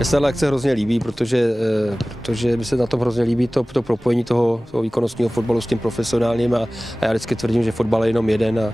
Mně se ta akce hrozně líbí, protože, eh, protože mi se na tom hrozně líbí to, to propojení toho, toho výkonnostního fotbalu s tím profesionálním a, a já vždycky tvrdím, že fotbal je jenom jeden a,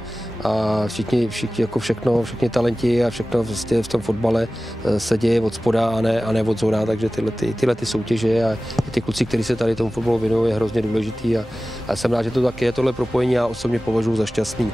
a všichni, všichni, jako všechno, všichni talenti a všechno vlastně v tom fotbale eh, se děje od spoda a ne, a ne od zhora, takže tyhle, ty, tyhle ty soutěže a ty kluci, kteří se tady tomu fotbalu věnují, je hrozně důležitý a, a jsem rád, že to tak je, tohle propojení já osobně považuji za šťastný.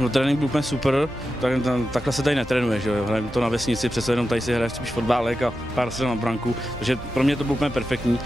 No, trénink byl úplně super, tak, tam, takhle se tady netrénuje, že jo, hrajeme to na vesnici, přece jenom tady si hraje spíš fotbálek a pár se na branku, takže pro mě to bylo úplně perfektní.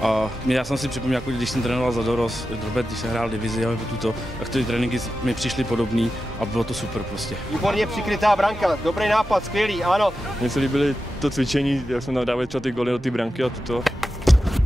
A já jsem si připomněl, jako když jsem trénoval za Doros, Robert, když jsem hrál divizi a tuto, tak ty tréninky mi přišly podobný a bylo to super prostě. Výborně přikrytá branka, dobrý nápad, skvělý, ano. Mně se líbily to cvičení, jak jsme tam dávali třeba ty goly do ty branky a tuto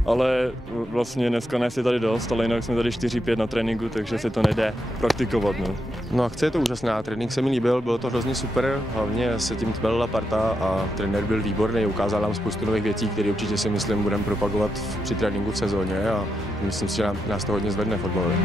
ale vlastně dneska nás je tady dost, ale jinak jsme tady 4-5 na tréninku, takže se to nejde praktikovat. No. no akce je to úžasná, trénink se mi líbil, bylo to hrozně super, hlavně se tím tmelila parta a trenér byl výborný, ukázal nám spoustu nových věcí, které určitě si myslím budeme propagovat při tréninku v sezóně a myslím si, že nás to hodně zvedne fotbalově.